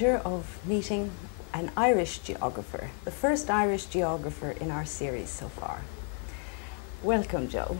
we have the pleasure of meeting an Irish geographer, the first Irish geographer in our series so far. Welcome, Joe.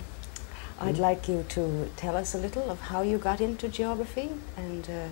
I'd mm. like you to tell us a little of how you got into geography and uh,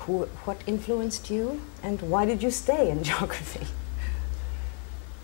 who, what influenced you and why did you stay in geography?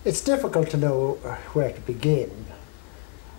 It's difficult to know uh, where to begin.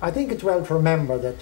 I think it's well to remember that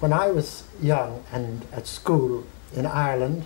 when I was young and at school in Ireland,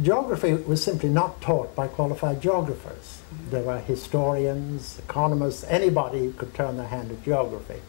geography was simply not taught by qualified geographers. Mm -hmm. There were historians, economists, anybody who could turn their hand at geography.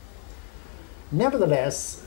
Nevertheless,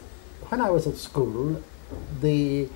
when I was at school, the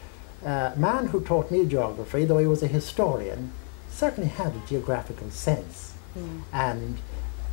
uh, man who taught me geography, though he was a historian, certainly had a geographical sense. Mm. And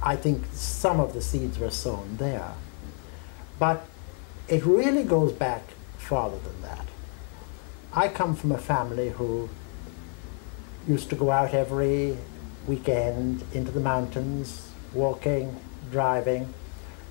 I think some of the seeds were sown there. But it really goes back farther than that. I come from a family who used to go out every weekend into the mountains, walking, driving,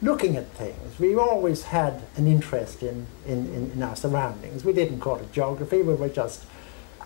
looking at things. We always had an interest in, in, in, in, our surroundings. We didn't call it geography, we were just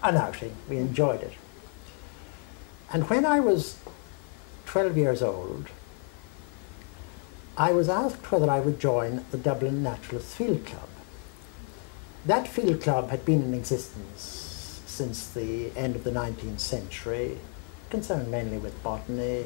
an outing. We enjoyed it. And when I was 12 years old, I was asked whether I would join the Dublin Naturalist Field Club. That field club had been in existence since the end of the 19th century, concerned mainly with botany,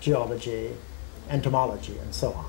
geology, entomology, and so on.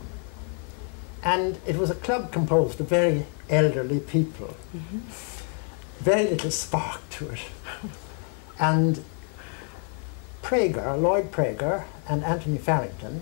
And it was a club composed of very elderly people, mm -hmm. very little spark to it. and Praeger, Lloyd Praeger, and Anthony Farrington,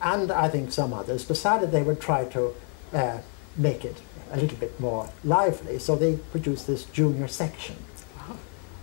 and I think some others, decided they would try to uh, make it a little bit more lively. So they produced this junior section. Wow.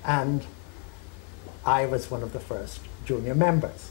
And I was one of the first junior members.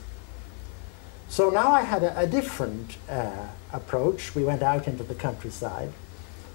So now I had a, a different uh, approach. We went out into the countryside.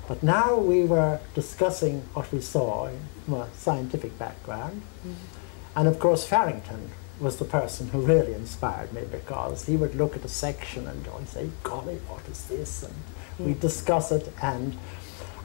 But now we were discussing what we saw from a scientific background. Mm -hmm. And of course, Farrington was the person who really inspired me because he would look at a section and say, golly, what is this? And we discuss it, and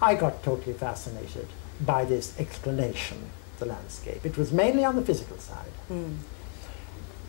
I got totally fascinated by this explanation of the landscape. It was mainly on the physical side. Mm.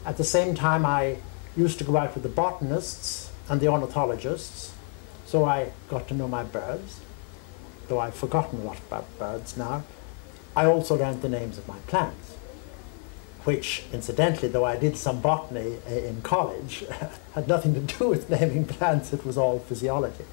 At the same time, I used to go out with the botanists and the ornithologists, so I got to know my birds, though I've forgotten a lot about birds now. I also learned the names of my plants, which, incidentally, though I did some botany uh, in college, had nothing to do with naming plants, it was all physiology.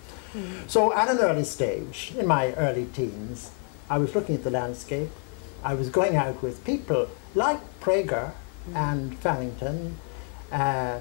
So at an early stage, in my early teens, I was looking at the landscape. I was going out with people like Praeger mm. and Farrington, uh,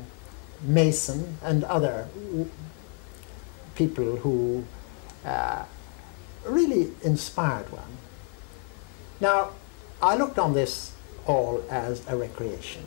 Mason, and other people who uh, really inspired one. Now, I looked on this all as a recreation.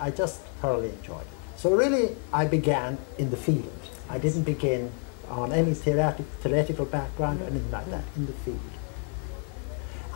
I just thoroughly enjoyed it. So really, I began in the field. I didn't begin on any theoretic, theoretical background or anything like that in the field.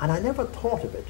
And I never thought of it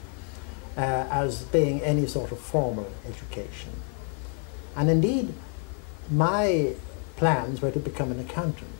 uh, as being any sort of formal education. And indeed, my plans were to become an accountant.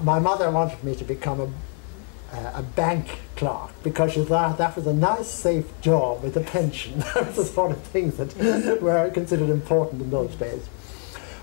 My mother wanted me to become a, uh, a bank clerk because she thought that was a nice, safe job with a pension. that was the sort of things that were considered important in those days.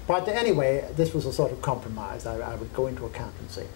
But anyway, this was a sort of compromise. I, I would go into accountancy.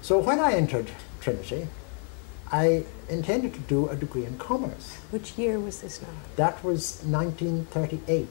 So when I entered Trinity, I intended to do a degree in commerce. Which year was this now? That was 1938,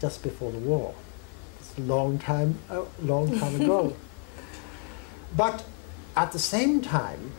just before the war. It's a long time, a long time ago. But at the same time,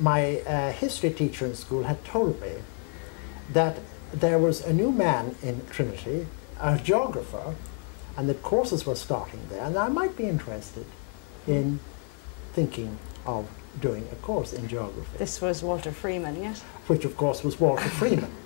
my uh, history teacher in school had told me that there was a new man in Trinity a geographer, and the courses were starting there, and I might be interested in thinking of doing a course in geography. This was Walter Freeman, yes? Which, of course, was Walter Freeman.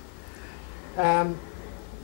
Um,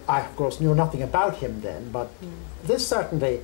I, of course, knew nothing about him then, but mm. this certainly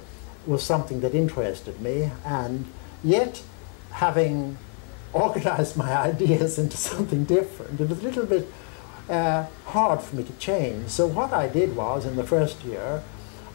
was something that interested me, and yet, having organized my ideas into something different, it was a little bit uh, hard for me to change. So what I did was, in the first year,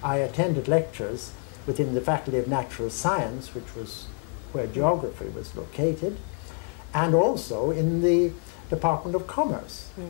I attended lectures within the Faculty of Natural Science, which was where geography was located, and also in the Department of Commerce. Mm.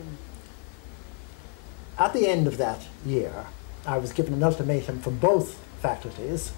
At the end of that year, I was given an ultimatum from both faculties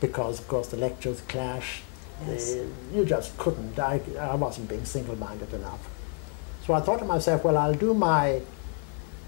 because, of course, the lectures clashed. Yes. The- you just couldn't. I, I wasn't being single minded enough. So I thought to myself, well, I'll do my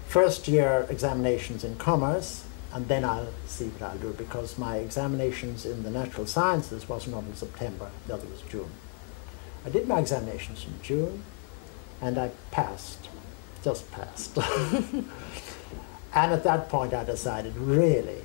first year examinations in commerce and then I'll see what I'll do because my examinations in the natural sciences was not in September, the other was June. I did my examinations in June and I passed, just passed. and at that point I decided really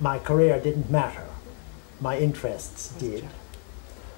my career didn't matter, my interests did.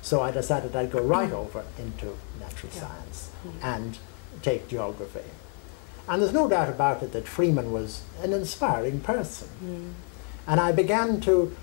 So I decided I'd go right over into natural Yeah. science Mm. and take geography. And there's no doubt about it that Freeman was an inspiring person. Mm. And I began to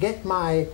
get my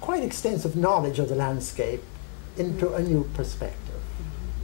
quite extensive knowledge of the landscape into a new perspective,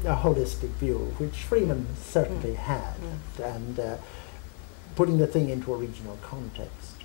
a holistic view, which Freeman certainly had, and uh, putting the thing into a regional context.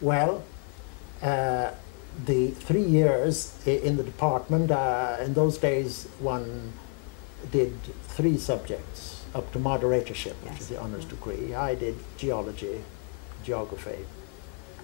Well, uh, the three years in the department, uh, in those days one did three subjects up to moderatorship, which Yes. is the honours Mm. degree. I did geology, geography,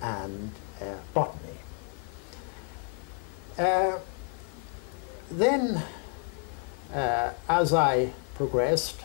and uh, botany. Uh, then, uh, as I progressed,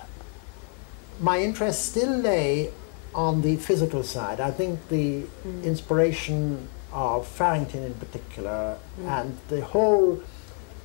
my interest still lay on the physical side. I think the Mm. inspiration of Farrington in particular Mm. and the whole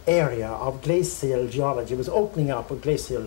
area of glacial geology was opening up, or glacial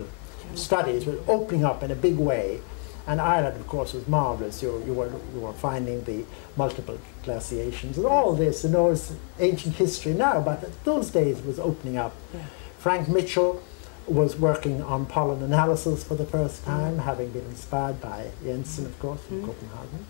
studies was opening up in a big way. And Ireland, of course, was marvelous. You, you, were, you were finding the multiple glaciations and all this. You know, it's ancient history now, but those days was opening up. Yeah. Frank Mitchell was working on pollen analysis for the first time, Mm. having been inspired by Jessen, of course, from Mm. Copenhagen.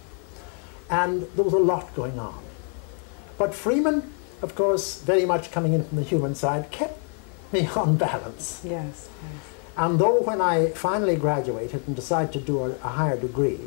And there was a lot going on. But Freeman, of course, very much coming in from the human side, kept me on balance. Yes, yes. And though when I finally graduated and decided to do a, a higher degree,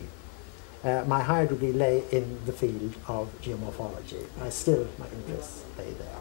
uh, my higher degree lay in the field of geomorphology. I still, my interests lay there.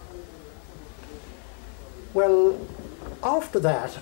Well, after that,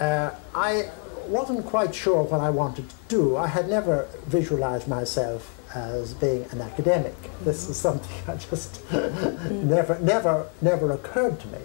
uh, I wasn't quite sure what I wanted to do. I had never visualized myself as being an academic. This is something I just never, never, never occurred to me.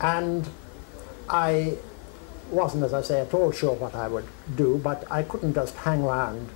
And I wasn't, as I say, at all sure what I would do, but I couldn't just hang around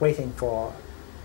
waiting for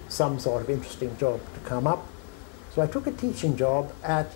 some sort of interesting job to come up. So I took a teaching job at,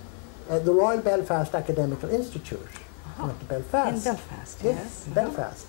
at the Royal Belfast Academical Institute. Uh-huh. Went to Belfast. In Belfast, Yes, yes. Belfast.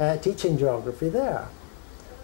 Uh, teaching geography there.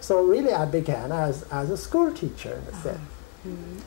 So really I began as, as a school teacher in a Uh-huh. sense. Mm.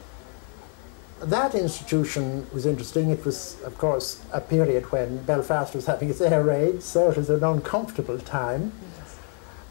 That institution was interesting. It was, of course, a period when Belfast was having its air raids, so it was an uncomfortable time. Yes.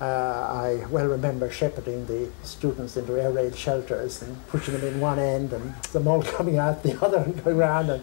Uh, I well remember shepherding the students into air raid shelters and pushing them in one end and them all coming out the other and going around, and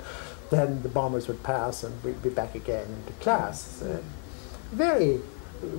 then the bombers would pass and we'd be back again into class. Uh, very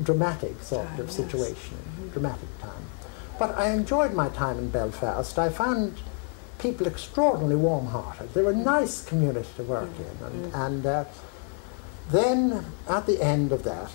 dramatic sort Time, of yes. situation, Mhm. dramatic time. But I enjoyed my time in Belfast. I found people extraordinarily warm-hearted. They were a nice community to work in. And, Mm. and uh, then at the end of that,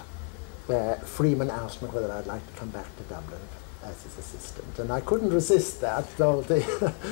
uh, Freeman asked me whether I'd like to come back to Dublin as his assistant. And I couldn't resist that, though the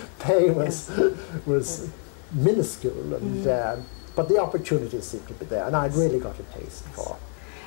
pay was, was minuscule. And, Mm. uh, but the opportunities seemed to be there, and I'd really got a taste Yes. for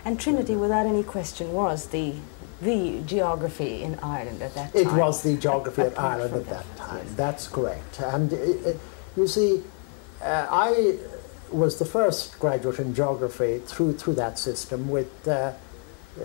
And Trinity, without any question, was the the geography in Ireland at that time. It was the geography of Ireland at that that, time. yes. That's correct. And it, it, you see, uh, I was the first graduate in geography through through that system. With uh,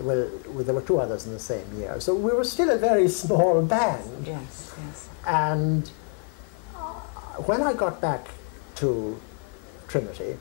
well, with, there were two others in the same year, so we were still a very small band. Yes, yes. And uh, when I got back to Trinity,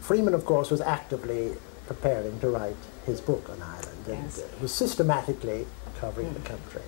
Freeman, of course, was actively preparing to write his book on Ireland and Yes. uh, was systematically covering Mm. the country.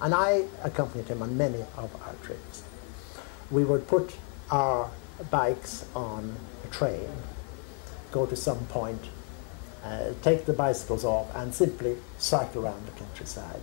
And I accompanied him on many of our trips. We would put our bikes on a train, go to some point, uh, take the bicycles off, and simply cycle around the countryside.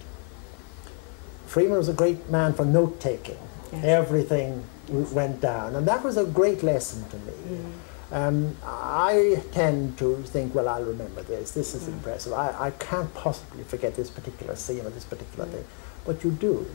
Freeman was a great man for note taking, Yes. everything went down. And that was a great lesson to me. Mm. Um, I tend to think, well, I'll remember this. This is Mm. impressive. I, I can't possibly forget this particular scene or this particular Mm. thing. But you do.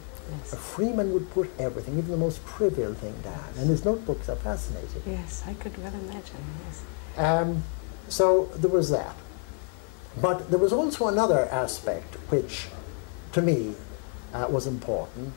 Yes. Freeman would put everything, even the most trivial thing down. And his notebooks are fascinating. Yes, I could well imagine. Yes. Um, so there was that. But there was also another aspect which, to me, uh, was important,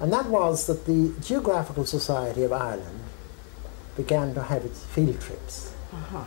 and that was that the Geographical Society of Ireland began to have its field trips. Uh-huh.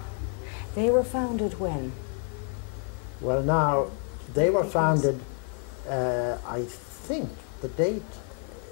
They were founded when? Well, now, they were founded, uh, I think the date,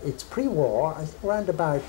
it's pre-war, I think around about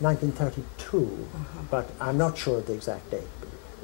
1932, Uh-huh. but I'm not sure of the exact date.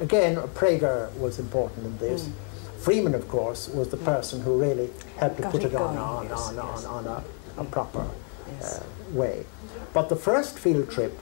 Again, Praeger was important in this. Mm. Freeman, of course, was the Mm. person who really helped to Got put it it on, on, yes, on, yes. on, on a, a Mm. proper Yes. uh, way. But the first field trip,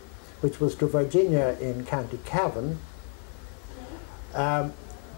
which was to Virginia in County Cavan, um,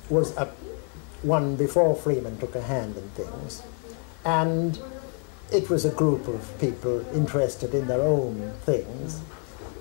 was a, one before Freeman took a hand in things. And it was a group of people interested in their own things.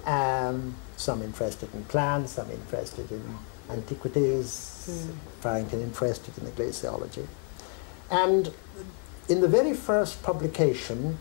Um, some interested in plants, some interested in antiquities, Mm. Farrington interested in the glaciology. And in the very first publication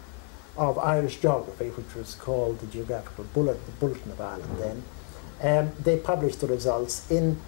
of Irish geography, which was called the Geographical Bulletin, the Bulletin of Ireland then, um, they published the results in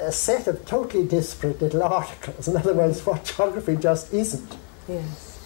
a set of totally disparate little articles. In other words, what geography just isn't. Yes.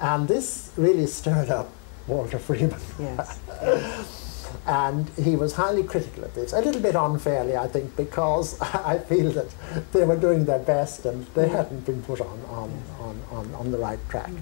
And this really stirred up Walter Freeman. Yes. And he was highly critical of this, a little bit unfairly, I think, because I feel that they were doing their best and they hadn't been put on, on, on, on, on the right track. Mm.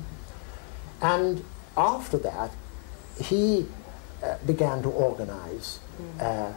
And after that, he uh, began to organize Mm. uh,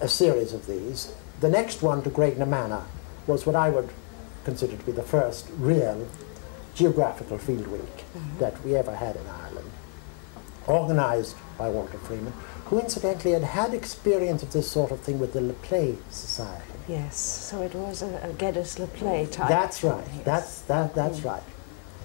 a series of these. The next one to Greg Manor was what I would consider to be the first real geographical field week Mhm. that we ever had in Ireland, organized by Walter Freeman, who incidentally had had experience of this sort of thing with the Le Play Society. Yes. So it was a, a Geddes Le Play type. That's right. yes. That's that. That's Mm. right.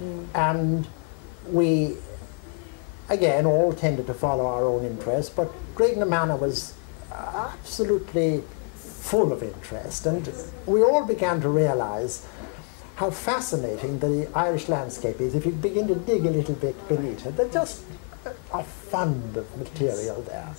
Mm. And we, again, all tended to follow our own interests, but Greg Manor was absolutely full of interest, and we all began to realize how fascinating the Irish landscape is if you begin to dig a little bit beneath it. There's just a- fund of material there.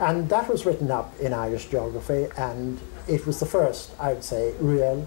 And that was written up in Irish geography, and it was the first, I would say, real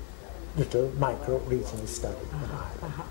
little micro regional study in Ireland. Uh-huh.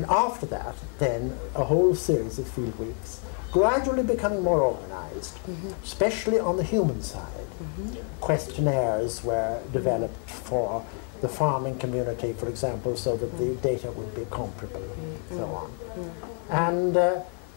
And after that, then a whole series of field weeks, gradually becoming more organized, Mhm. especially on the human side. Mhm. Questionnaires were developed for the farming community, for example, so that the Mm. data would be comparable and so Mm. on. Mm. And uh,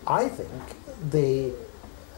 I think the,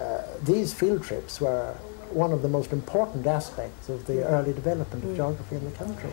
uh, these field trips were one of the most important aspects of the early development of Mm. geography in the country.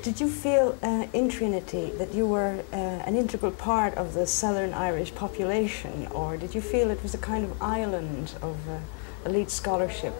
Did you feel uh, in Trinity that you were uh, an integral part of the Southern Irish population, or did you feel it was a kind of island of uh, elite scholarship,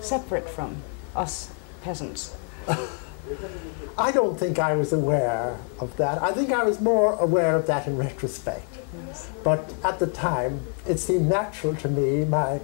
separate from us peasants? I don't think I was aware of that. I think I was more aware of that in retrospect. Yes. But at the time, it seemed natural to me, my,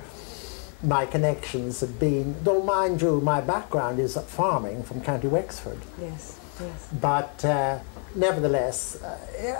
my connections had been, though mind you, my background is farming from County Wexford. Yes. Yes. But uh, nevertheless, uh,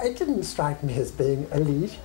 it didn't strike me as being elite.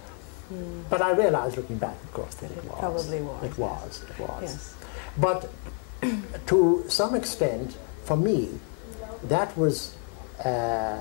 Mm. But I realized looking back, of course, that it, It was. probably was, It was, it was. Yes. But to some extent, for me, that was uh,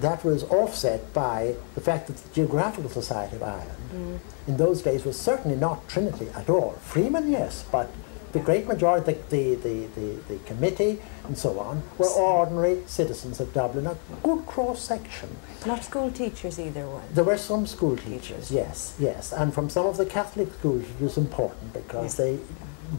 that was offset by the fact that the Geographical Society of Ireland Mm. In those days was certainly not Trinity at all. Freeman, yes, but the great majority, the, the, the, the, committee and so on, were ordinary citizens of Dublin, a good cross section. Not school teachers either one. There were some school teachers, Teachers. yes, yes, and from some of the Catholic schools it was important because Yeah. they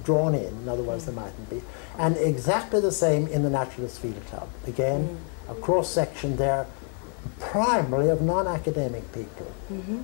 drawn in, in other words, Mm. they mightn't be. And exactly the same in the Naturalist Field Club. Again, Mm. a cross section there, primarily of non-academic people. Mm-hmm.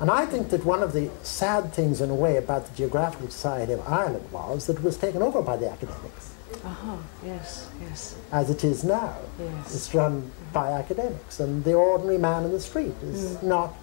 And I think that one of the sad things in a way about the Geographical Society of Ireland was that it was taken over by the academics, Uh-huh. Yes. Yes. as it is now. Yes. It's run by academics, and the ordinary man in the street is Mm. not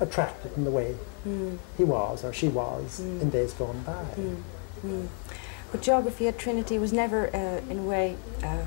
attracted in the way Mm. he was or she was Mm. in days gone by. Mm. Mm. But geography at Trinity was never, uh, in a way, um,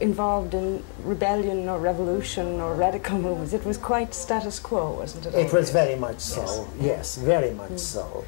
involved in rebellion or revolution or radical movements. It was quite status quo, wasn't it? It was very much so, yes, very much Mm. so.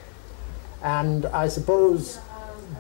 And I suppose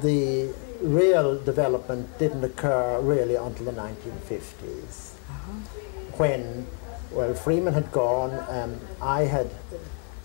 the real development didn't occur really until the 1950s Uh-huh. when, well, Freeman had gone, and I had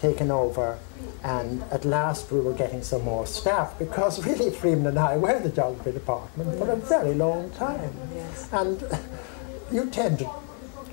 taken over, and at last we were getting some more staff because really Freeman and I were the geography department for a very long time. Yes. And you tend to,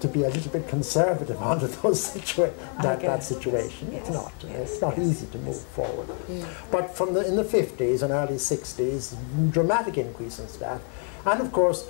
to be a little bit conservative under those situa- that, that situation. Yes, It's not. yes, it's not easy to move forward. Mm. But from the in the 50s and early 60s, dramatic increase in staff, and of course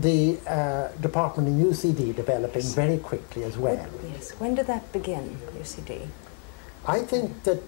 the uh, department in UCD developing very quickly as well. Yes. When did that begin, UCD? I think that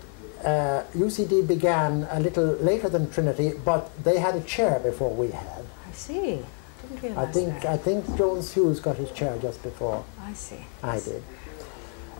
uh, UCD began a little later than Trinity, but they had a chair before we had. I see. Didn't realize I think that. I think Jones Hughes got his chair just before I see. I did.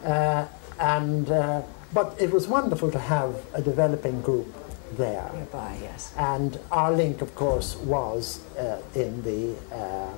Uh, and uh, but it was wonderful to have a developing group there. Nearby, yes. And our link, of course, was uh, in the uh,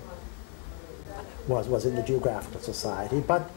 was was in the Geographical Society. But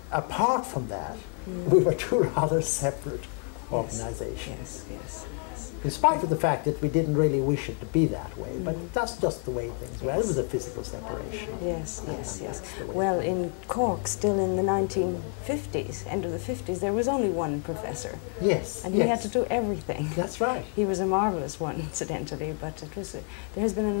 apart from that, Mm. we were two rather separate Yes. organizations. Yes, yes. yes. In spite of the fact that we didn't really wish it to be that way, but Mm. that's just the way things were. It was a physical separation. Yes, yes, yes. that's the way Well, in Cork, still in the 1950s, end of the 50s, there was only one professor, yes, and he yes, had to do everything. That's right. He was a marvelous one, incidentally, but it was a, there has been an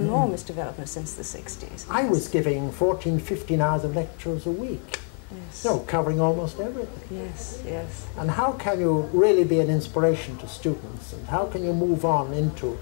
enormous development since the 60s. I was giving 14, 15 hours of lectures a week, yes. no, covering almost everything. Yes, yes. And how can you really be an inspiration to students? And how can you move on into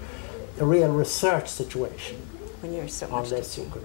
a real research situation When you're so much unless you can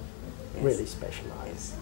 Yes. really specialize? Yes.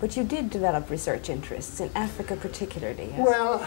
But you did develop research interests in Africa, particularly. Yes? Well,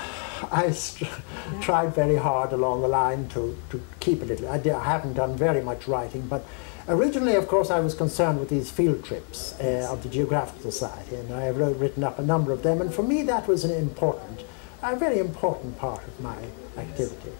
I tried very hard along the line to, to keep it. I, di- I haven't done very much writing, but originally, of course, I was concerned with these field trips uh, of the Geographical Society, and I have wrote, written up a number of them. And for me, that was an important, a very important part of my activity.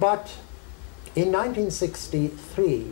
But in 1963,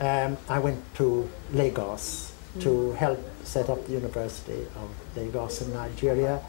um, I went to Lagos to help set up the University of Lagos in Nigeria.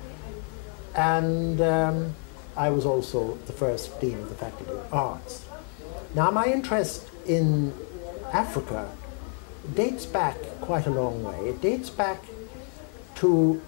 And um, I was also the first dean of the Faculty of Arts. Now, my interest in Africa dates back quite a long way. It dates back to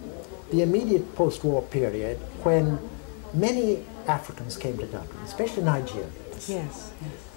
the immediate post war period when many Africans came to Dublin, especially Nigerians Yes, yes.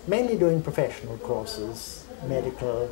mainly doing professional courses, medical,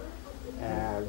um,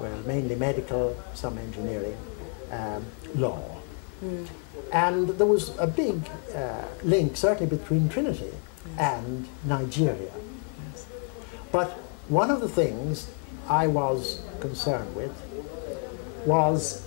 well, mainly medical, some engineering, um, law. Mm. And there was a big uh, link, certainly between Trinity and Nigeria. But one of the things I was concerned with was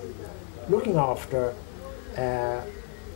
looking after uh,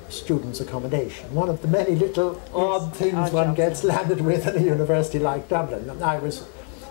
students' accommodation. One of the many little odd things one gets landed with in a university like Dublin. And I was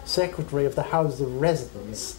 secretary of the House of Residence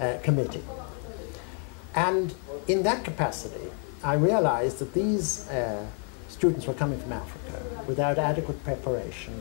uh, Committee. And in that capacity, I realized that these uh, students were coming from Africa without adequate preparation,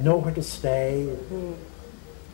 nowhere to stay. Mm.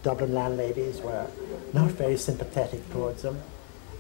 Dublin landladies were not very sympathetic towards them.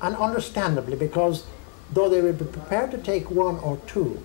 And understandably, because though they would be prepared to take one or two,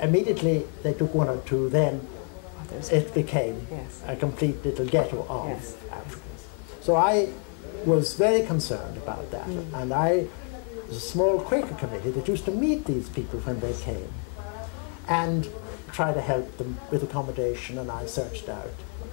immediately they took one or two, then Others. it became Yes. a complete little ghetto of Yes. Africans. So I was very concerned about that. Mm. And I was a small Quaker committee that used to meet these people when they came and try to help them with accommodation. And I searched out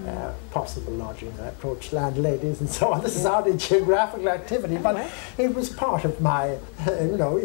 uh, possible lodging. I approached landladies and so on. This is hardly geographical activity, but it was part of my, you know,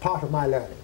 part of my learning.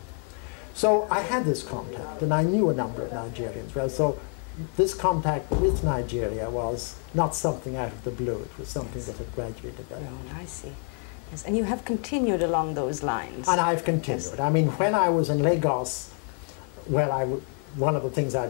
So I had this contact, and I knew a number of Nigerians well. So this contact with Nigeria was not something out of the blue. It was something Yes. that had gradually developed. Oh, I see. Yes. And you have continued along those lines. And I've continued. I mean, when I was in Lagos, well, I one of the things I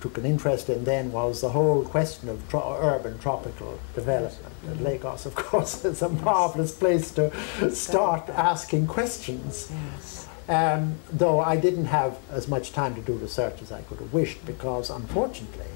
took an interest in then was the whole question of tro- urban tropical development. And Mhm. Lagos, of course, is a marvelous place to start asking questions. Yes. Um, though I didn't have as much time to do research as I could have wished because unfortunately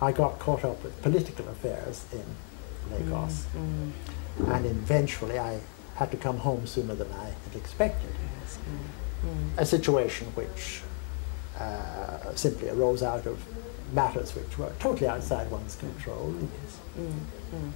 I got caught up with political affairs in Lagos Mm, and eventually I had to come home sooner than I had expected. yes, mm, mm. A situation which uh, simply arose out of matters which were totally outside one's control, Mm, mm,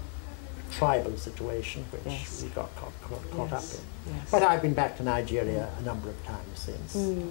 tribal situation which Yes. we got caught, caught, caught yes, up in. yes. But I've been back to Nigeria a number of times since. Mm,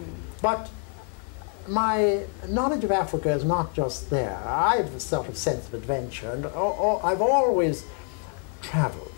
mm. But my knowledge of Africa is not just there. I have a sort of sense of adventure, and I've always travelled.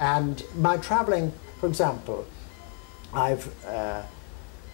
And my travelling, for example, I've uh,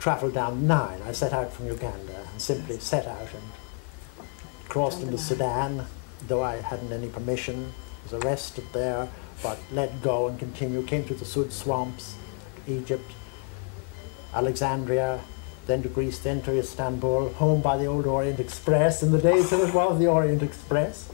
travelled down Nile. I set out from Uganda and simply set out and crossed into Sudan, though I hadn't any permission, was arrested there, but let go and continue. Came to the Sudd swamps, Egypt, Alexandria, then to Greece, then to Istanbul, home by the old Orient Express in the days when it was the Orient Express.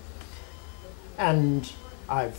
And I've,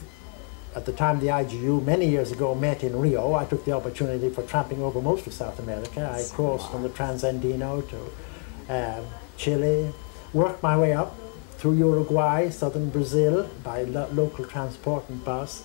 at the time the IGU, many years ago, met in Rio, I took the opportunity for tramping over most of South America. I crossed on the Transandino to um, Chile, worked my way up through Uruguay, southern Brazil, by lo- local transport and bus,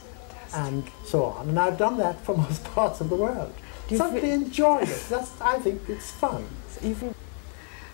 and so on. And I've done that for most parts of the world. Do fe- enjoyed it. That's, I think it's fun.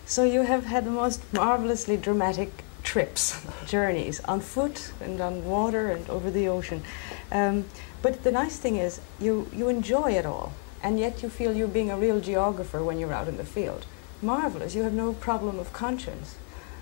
So you have had the most marvelously dramatic trips, journeys on foot and on water and over the ocean. Um, but the nice thing is you, you enjoy it all, and yet you feel you're being a real geographer when you're out in the field. Marvelous. You have no problem of conscience.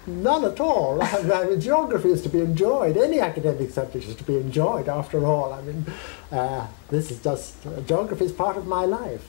None at all. I mean, geography is to be enjoyed. Any academic subject is to be enjoyed, after all. I mean, uh, this is just, uh, geography is part of my life.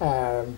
Um,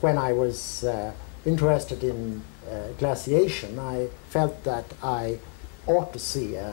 when I was uh, interested in Uh, glaciation, I felt that I ought to see a,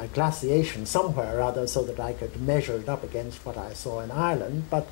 a, glaciation somewhere or other so that I could measure it up against what I saw in Ireland. But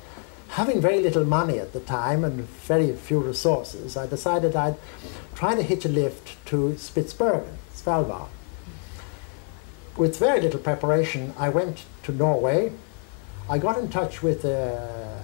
having very little money at the time and very few resources, I decided I'd try to hitch a lift to Spitsbergen, Svalbard. With very little preparation, I went to Norway. I got in touch with a,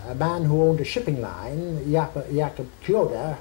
a man who owned a shipping line, Jakob Kjoder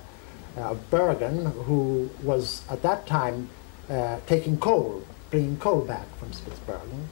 uh, of Bergen, who was at that time uh, taking coal, bringing coal back from Spitsbergen,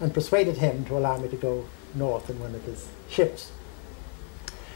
and persuaded him to allow me to go north in one of his ships,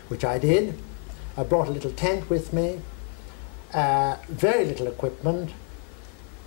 which I did. I brought a little tent with me, uh, very little equipment,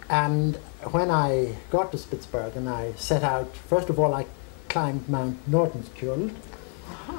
and when I got to Spitsbergen, I set out. First of all, I climbed Mount Nordenskjöld.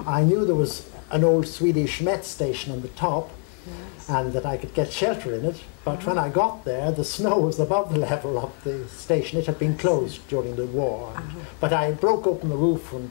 I knew there was an old Swedish Met station on the top, Yes. and that I could get shelter in it. But when I got there, the snow was above the level of the station. It had been closed during the war. and- Uh-huh. But I broke open the roof and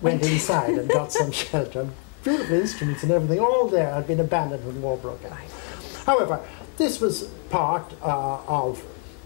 went inside and got some shelter. Beautiful instruments and everything, all there had been abandoned when war broke out. Right. However, this was part uh, of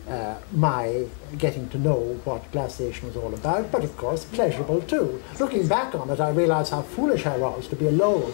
uh, my getting to know what glaciation was all about, but of course pleasurable too. Looking back on it, I realized how foolish I was to be alone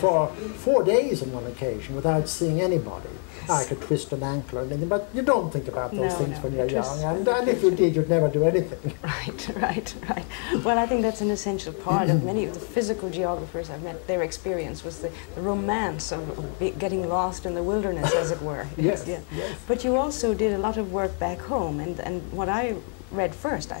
For four days on one occasion without seeing anybody. I could twist an ankle or anything, but you don't think about those No, things no, when you're young, and, and if you did, you'd never do anything. Right, right, right. Well, I think that's an essential part of many of the physical geographers I've met. Their experience was the, the romance of, of getting lost in the wilderness, as it were. Yes, Yeah. yes. But you also did a lot of work back home, and, and what I read first, I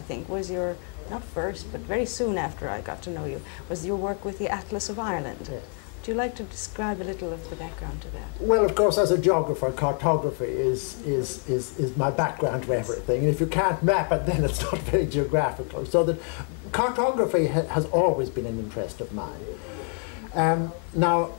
think, was your, not first, but very soon after I got to know you, was your work with the Atlas of Ireland. Yes. Do you like to describe a little of the background to that? Well, of course, as a geographer, cartography is, is, is, is my background to everything. And if you can't map it, then it's not very geographical. So that cartography ha- has always been an interest of mine. Um, now,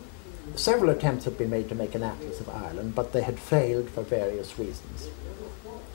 several attempts have been made to make an atlas of Ireland, but they had failed for various reasons.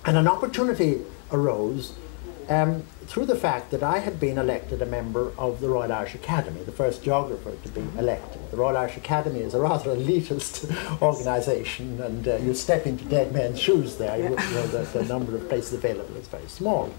And an opportunity arose um, through the fact that I had been elected a member of the Royal Irish Academy, the first geographer to be elected. The Royal Irish Academy is a rather elitist organisation, and uh, you step into dead men's shoes there. Yeah. you know, the, the number of places available is very small.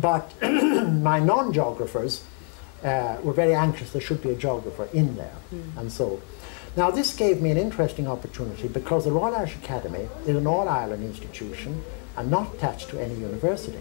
But my non-geographers uh, were very anxious there should be a geographer in there, and so. Now this gave me an interesting opportunity because the Royal Irish Academy is an all-Ireland institution and not attached to any university.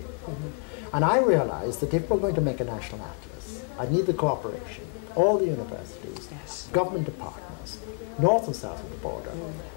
And I realized that if we're going to make a national atlas, I need the cooperation of all the universities, Yes. government departments, north and south of the border,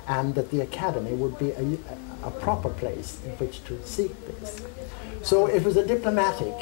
and that the academy would be a, a proper place in which to seek this. So it was a diplomatic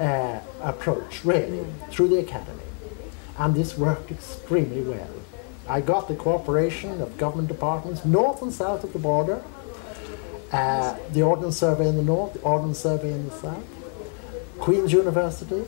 uh, approach, really, through the academy, and this worked extremely well. I got the cooperation of government departments north and south of the border, uh, the Ordnance Survey in the north, the Ordnance Survey in the south, Queen's University,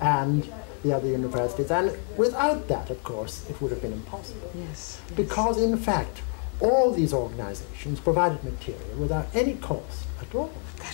and the other universities. And without that, of course, it would have been impossible. Yes. yes. Because, in fact, all these organizations provided material without any cost at all.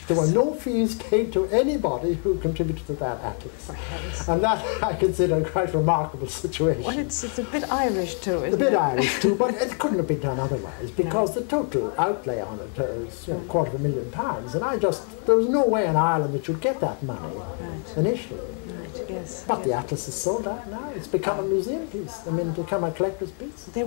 There were no fees paid to anybody who contributed to that atlas. And that I consider a quite remarkable situation. Well, it's, it's a bit Irish too, A isn't bit it? Irish too, but it couldn't have been done otherwise because the total outlay on it is you know, a quarter of a million pounds, and I just there was no way in Ireland that you'd get that money Right, initially. right, yes. But the atlas is sold out now. It's become a museum piece. I mean, it's become a collector's piece. There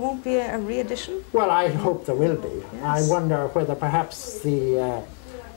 won't be a, a re-edition? Well, I hope there will be. I wonder whether perhaps the uh,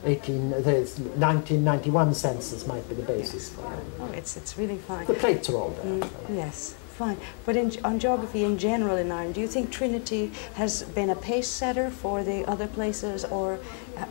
18, the 1991 census might be the basis for it. Oh, it's, it's really fine. The plates are all there. Mm, yes, fine. But in, on geography in general in Ireland, do you think Trinity has been a pace setter for the other places, or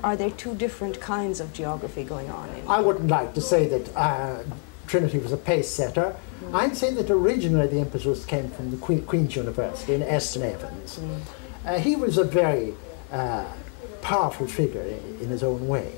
are there two different kinds of geography going on? In, I wouldn't like to say that uh, Trinity was a pace setter. I'd say that originally the impetus came from the Queen, Queen's University in Estyn Evans. Uh, he was a very uh, powerful figure in, in his own way,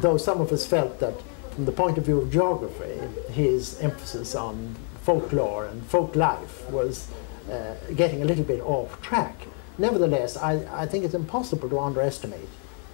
though some of us felt that from the point of view of geography, his emphasis on folklore and folk life was uh, getting a little bit off track. Nevertheless, I, I think it's impossible to underestimate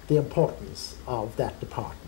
the importance of that department.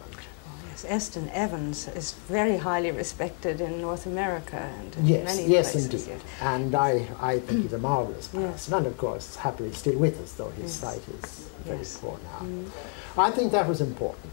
Oh, yes, Estyn Evans is very highly respected in North America and in Yes, many yes, places. indeed. yes. And I, I think he's a marvellous person. Yes. And of course, happily still with us, though his Yes. sight is very Yes. poor now. Mm. I think that was important.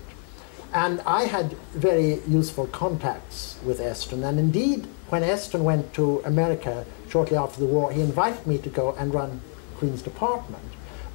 And I had very useful contacts with Estyn. And indeed, when Estyn went to America shortly after the war, he invited me to go and run Queen's Department.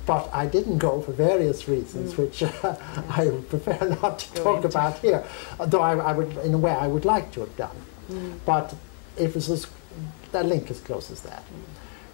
But I didn't go for various reasons, which uh, I would prefer not to Mm. Go talk into. about here. Though I, I would, in a way, I would like to have done. Mm. But it was as, that link as close as that.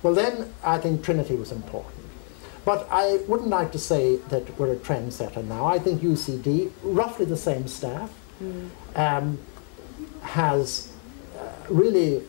Well, then I think Trinity was important. But I wouldn't like to say that we're a trendsetter now. I think UCD, roughly the same staff, Mm. um, has uh, really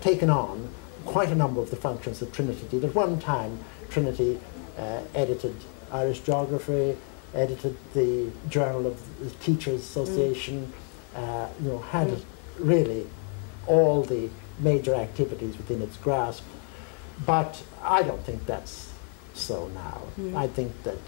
taken on quite a number of the functions that Trinity did. At one time, Trinity uh, edited Irish Geography, edited the Journal of the Teachers Association, uh, you know, had Mm. really all the major activities within its grasp. But I don't think that's so now. Mm. I think that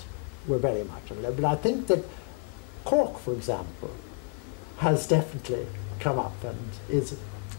we're very much on level. I think that Cork, for example, has definitely come up and is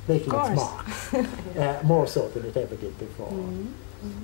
making its mark, uh, more so than it ever did before. Mm.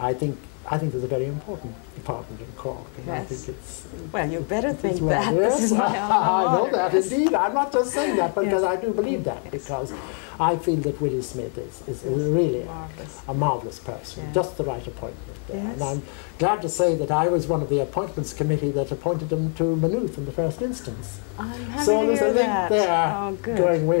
I think I think there's a very important department in Cork, and I Yes. think it's. Well, you better think well- that. Yes, This is my I know that yes. indeed. I'm not just saying that because Yes. I do believe that Yes. because I feel that Willie Smyth is, is really Marvellous. a marvellous person, Yeah. just the right appointment there. And I'm glad to say that I was one of the appointments committee that appointed him to Maynooth in the first instance. I'm happy so to there's a link that. there oh, good. going way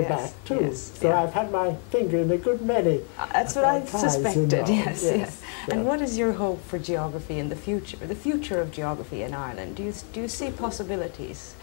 yes. back too. Yes. So yeah. I've had my finger in a good many. Uh, That's what I pies, you suspected. know. Yes, yes. And what is your hope for geography in the future? The future of geography in Ireland. Do you do you see possibilities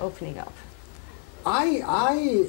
opening up? I, I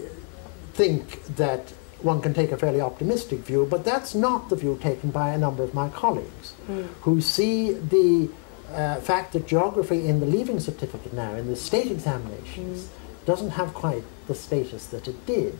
think that one can take a fairly optimistic view, but that's not the view taken by a number of my colleagues Mm. who see the uh, fact that geography in the leaving certificate now, in the state examinations, doesn't have quite the status that it did.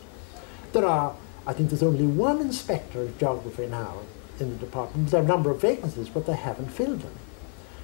There are, I think there's only one inspector of geography now in the department. There are a number of vacancies, but they haven't filled them.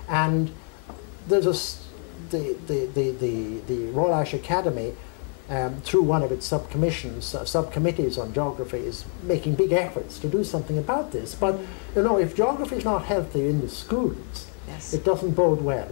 And there's a, the, the, the, the, the Royal Irish Academy, um, through one of its subcommissions, uh, subcommittees on geography, is making big efforts to do something about this. But, you know, if geography is not healthy in the schools, Yes. it doesn't bode well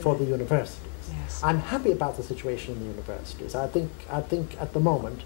for the universities. Yes. I'm happy about the situation in the universities. I think, I think at the moment,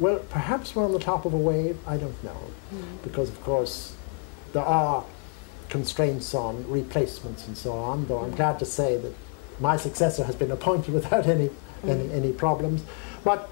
well, perhaps we're on the top of a wave, I don't know, Mm. because of course there are constraints on replacements and so on, though I'm glad to say that my successor has been appointed without any, any, Mm. any problems. But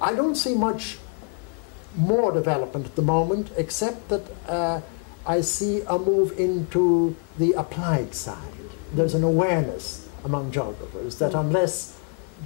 I don't see much more development at the moment, except that uh, I see a move into the applied side. There's an awareness among geographers that Mm. unless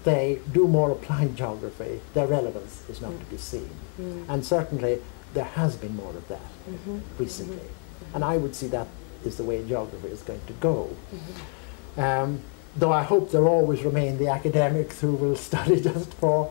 they do more applied geography, their relevance is not Mm. to be seen. Mm. And certainly there has been more of that Mhm. recently. Mhm. And I would see that is the way geography is going to go. Mhm. Um, though I hope there always remain the academics who will study just for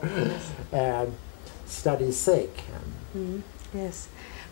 um, study's sake. Mhm. Yes,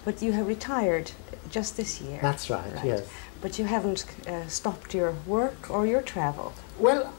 but you have retired just this year. that's right, Right. yes. But you haven't uh, stopped your work or your travel. Well,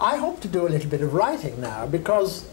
I hope to do a little bit of writing now because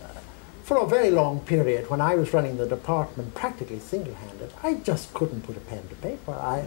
for a very long period when I was running the department practically single-handed, I just couldn't put a pen to paper. I,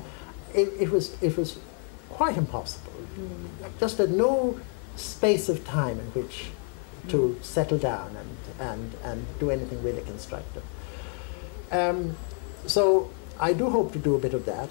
it, it, was, it was quite impossible. Just had no space of time in which to settle down and, and, and do anything really constructive. Um, so I do hope to do a bit of that.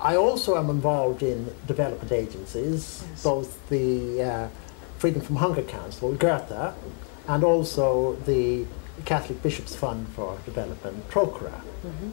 I also am involved in development agencies, Yes. both the uh, Freedom from Hunger Council, Gorta, and also the Catholic Bishops Fund for Development, Trócaire, Mhm.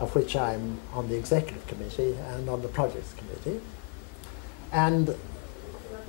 of which I'm on the executive committee and on the projects committee. And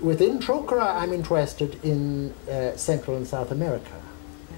within Trócaire, I'm interested in uh, Central and South America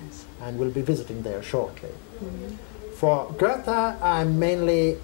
Yes. and will be visiting there shortly. Mhm. For Gorta, I'm mainly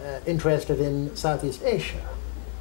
uh, interested in Southeast Asia.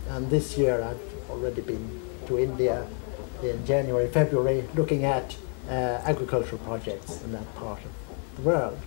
And this year I've already been to India in January, February, looking at uh, agricultural projects in that part of the world.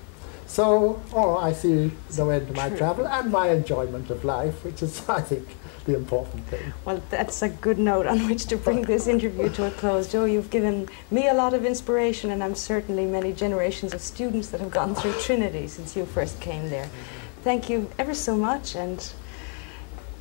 So, oh, I see no end to my travel and my enjoyment of life, which is, I think, the important thing. Well, that's a good note on which to bring this interview to a close. Joe, you've given me a lot of inspiration, and I'm certainly many generations of students that have gone through Trinity since you first came there. Thank you ever so much, and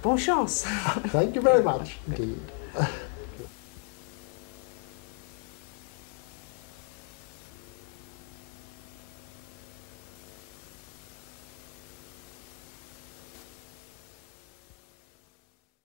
bon chance. Thank you very much indeed.